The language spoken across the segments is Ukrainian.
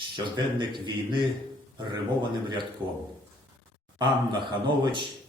Щоденник війни римованим рядком. Анна Ханович,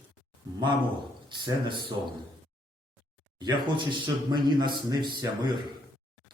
мамо, це не сон. Я хочу, щоб мені наснився мир,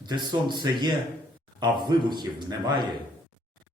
де сонце є, а вибухів немає,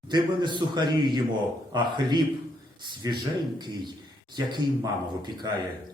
де ми не сухарі їмо, а хліб свіженький, який мама випікає.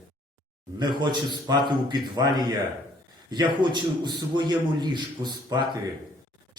Не хочу спати у підвалі я, я хочу у своєму ліжку спати,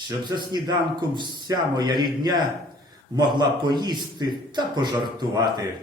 щоб за сніданком вся моя рідня могла поїсти та пожартувати.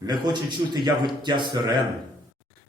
Не хочу чути я виття сирен,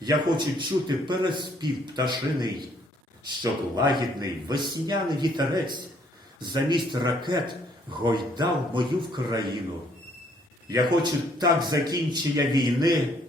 я хочу чути переспів пташиний, щоб лагідний весняний вітерець замість ракет гойдав мою в країну. Я хочу так закінчення війни,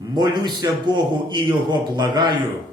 молюся Богу і його благаю.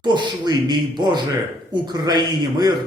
Пошли, мій Боже, Україні мир,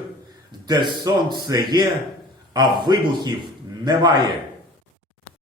де сонце є, а вибухів немає.